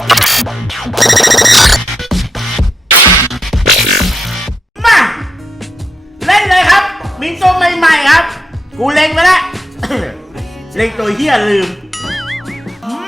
มา เล่นเลยครับ มีตัวใหม่ๆครับ กูเล็งไปแล้ว เล็งตัวเฮียลืม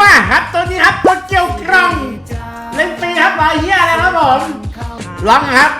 มาครับตัวนี้ครับตัวเกี่ยวกล่อง เล่นฟรีครับรายเฮียอะไรครับผมลองครับ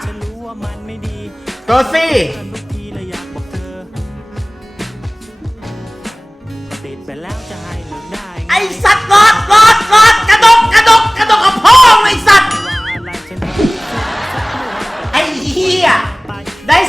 ตัวซี่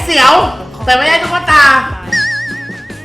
เสียว แต่ไม่ได้ตุ๊กตา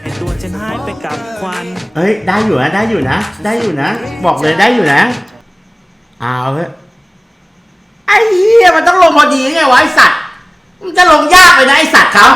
ไอตัวฉันหายไปกับควันเฮ้ยได้อยู่นะได้อยู่นะ ได้อยู่นะ บอกเลยได้อยู่นะเอาเถอะไอ้เหี้ยมันต้องลงพอดีไงวะไอสัตว์มันจะลงยากไปนะไอสัตว์เขา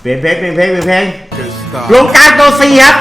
เปลี่ยนเพลงเปลี่ยนเพลงเปลี่ยนเพลง Good stuff. ลงกลางตัวซีครับ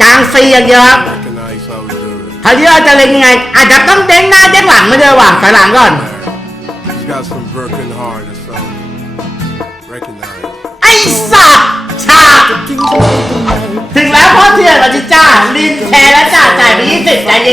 กลางซีอย่างเดียวครับ Recognize how we do it. คราวนี้เราจะเล่นยังไงอาจจะต้องเด้งหน้าเด้งหลังไม่เด้อว่ะถอยหลังก่อน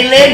เย็นลิน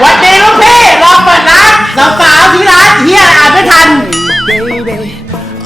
หวันดีลูกพี่รอเปิดร้านสาวๆที่ร้านเฮียอ่านไม่ทัน baby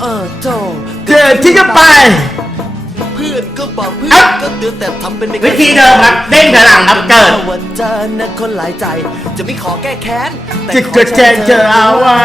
เออโธ่เจอที่จะไป เพื่อนก็บอกเพื่อเอ้านก็เตือนแต่ทำเป็นไม่วิธีเดิมครับเด้งถอยหลังครับเกิดว่าเจอนะคนหลายใจ จะไม่ขอแก้แค้นแต่จะขอเกิดแจ้งเจอเอาไว้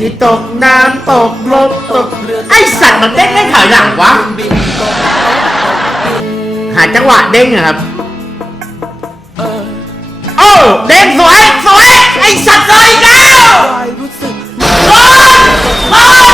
ที่ตกน้ำตกลมตกไอสัตว์มันเด้งไม่ถอยหลังวะบินตกหาจังหวะเด้งอะครับ สัตว์เลยอีกแล้ววายรู้สึกโอ้ยโอ้ย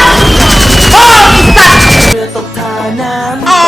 โอ้ยไอสัตว์เรือตกทาน้ำโอ้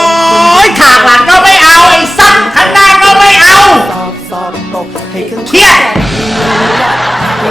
ยขางหลังก็ไม่เอาไอ้สัตว์ข้างหน้าก็ไม่เอาสอบสอบตกให้ข้างเครียด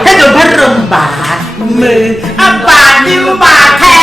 ให้โดนพัดลมบาดมืออะบาดนิ้วบาดแขน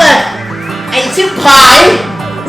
เลย ไอ้ชิบหาย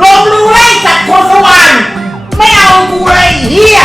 ลงรู้ไรสัตว์โคสวรรค์ไม่เอากูเลยเฮีย